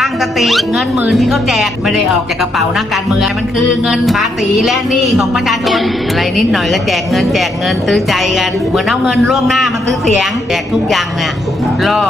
ตั้งสติเงินหมื่นที่เขาแจกไม่ได้ออกจากกระเป๋านักการเมืองมันคือเงินภาษีและหนี้ของประชาชน อะไรนิดหน่อยก็แจกเงินแจกเงินซื้อใจกันเหมือนเอาเงินล่วงหน้ามาซื้อเสียง แจกทุกอย่างเนี่ยล่อ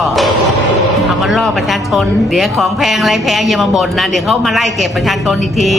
เอามาล่อประชาชน เดี๋ยวของแพงอะไรแพงอย่ามาบ่นนะ เดี๋ยวเขามาไล่เก็บประชาชนอีกที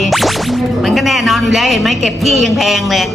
มันก็แน่นอนอยู่แล้วเห็นไหมเก็บที่ยังแพงเลย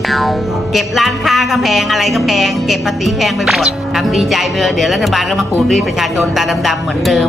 เก็บร้านค้าก็แพงอะไรก็แพง เก็บภาษีแพงไปหมดทำดีใจไปเถอะเดี๋ยวรัฐบาลก็มาขูดรีดประชาชนตาดำๆเหมือนเดิม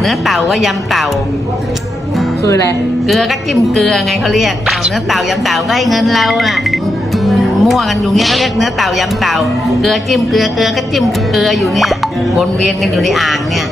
เนื้อเต่าก็ยำเต่า คืออะไร เกลือก็จิ้มเกลือไงเขาเรียกเอาเนื้อเต่ายำเต่าก็ให้เงินเราอะอืมมั่วกันอยู่เงี้ยเขาเรียกเนื้อเต่ายำเต่า เกลือจิ้มเกลือเกลือก็จิ้มเกลืออยู่เนี่ยวนเวียนกันอยู่ในอ่างเนี่ย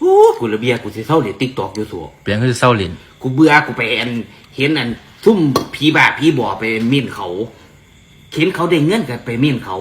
โอ้กูระเบียกูสิเศร้าเล่นติ๊กตอกอยู่สัวเปลี่ยนคือเศร้าลินกูเบื่อกูไปอันเห็นอันซุ่มผีบ้าผีบ่อไปเม่นเขาเห็นเขาได้เงินกันไปเม่นเขา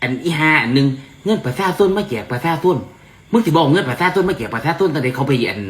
อันอีห้าอันหนึ่งเงินประชาชนมาแจกประชาชนมึงสิบอกเงินประชาชนมาแจกประชาชนตอนใดเขาไปอัน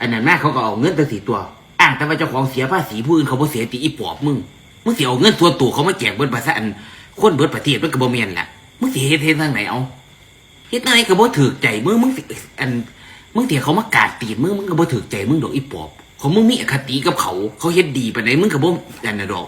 อันนั้นแมาเขาก็เอาเงินตั้งสี่ตัวอ้างแต่ว่าเจ้าของเสียภาษีผู้อื่นเขาบ่เสียตีอีปอบมึงมึงเสิเอาเงินส่วนตัวเขามาแจกเบิดประชาอันคนเบิดประเทศมันก็บ่แม่นล่ะมึงเสิเฮ็ดเฮ็ดทางไหนเอาเฮ็ดทางไหนก็บ่ถูกใจมึงมึงอันมึงเถียเขามากาดตีมึงมึงก็บ่ถือใจมึงดอกอีปอบของมึงมีอคติกับเขา เขาเฮ็ดดีปานใดมึงก็บ่อันน่ะดอก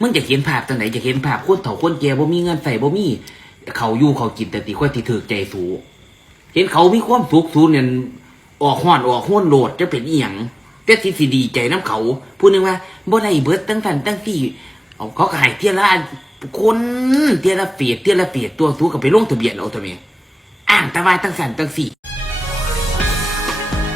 มึงจะเห็นภาพตอนไหนจะเห็นภาพคนเฒ่าคนแก่บ่มีเงินใส่บ่มีเขาอยู่เขากินแต่ติค่อยที่ถือใจสูเห็นเขามีความสุขสูเนี่ย ออกห่อนออกห้วนโลดจะเป็นเอียงแต่สิสิดีใจน้ำเขาพูดนึงว่าบ่ได้เบิดตั้งสันตั้งสี่เอาเขาขายเที่ยละคนเที่ยละเฟียดเที่ยละเฟียดตัวสูกับไปลงทะเบียนเอาทำไมอ่างตะว่าตั้งสันตั้งสี่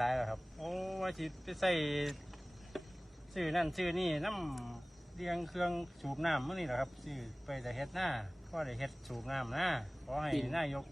หลายหลายๆแล้วครับ โอ้ว่าสิไปใส่ซื้อนั่นซื้อนี่น้ำเรียงเครื่องสูบน้ำมื่อนี่แหละครับซื้อไปแต่เฮ็ดหน้าก็ได้เฮ็ดสูบน้ำนะขอให้นายก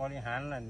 บริหารนั่น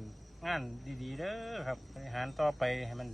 งานดีๆเด้อครับ บริหารต่อไปให้มัน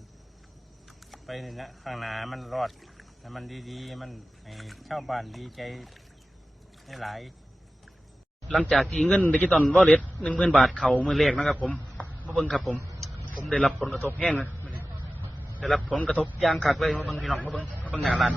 ไปนี่นะข้างหน้ามันรอดให้มันดีๆ มันให้ชาวบ้านดีใจหลายหลังจากที่เงินดิจิตอลวอลเล็ตหนึ่งหมื่นบาทเขามือเลขนะครับผมมาเบิ่งครับผม ผมได้รับผลกระทบแห้งนะมื้อนี้ได้รับผลกระทบยางขักเลยมาเบิ่งพี่น้องมาเบิ่งมาเบิ่งหน้าร้าน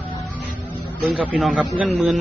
เบิ่งครับพี่น้องครับเงินหมื่น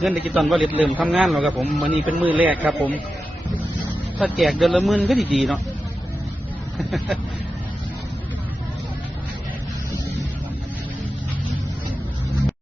เงินดิจิตอลวอลเล็ตเริ่มทำงานแล้วครับผมวันนี้เป็นมือแรกครับ ผม ถ้าแจกเดือนละหมื่นก็ดีๆเนาะ